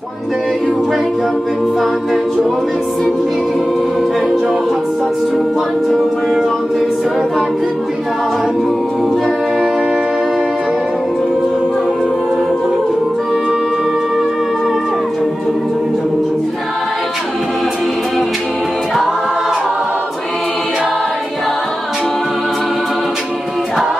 One day you wake up and find that you're missing me And your heart starts to wonder where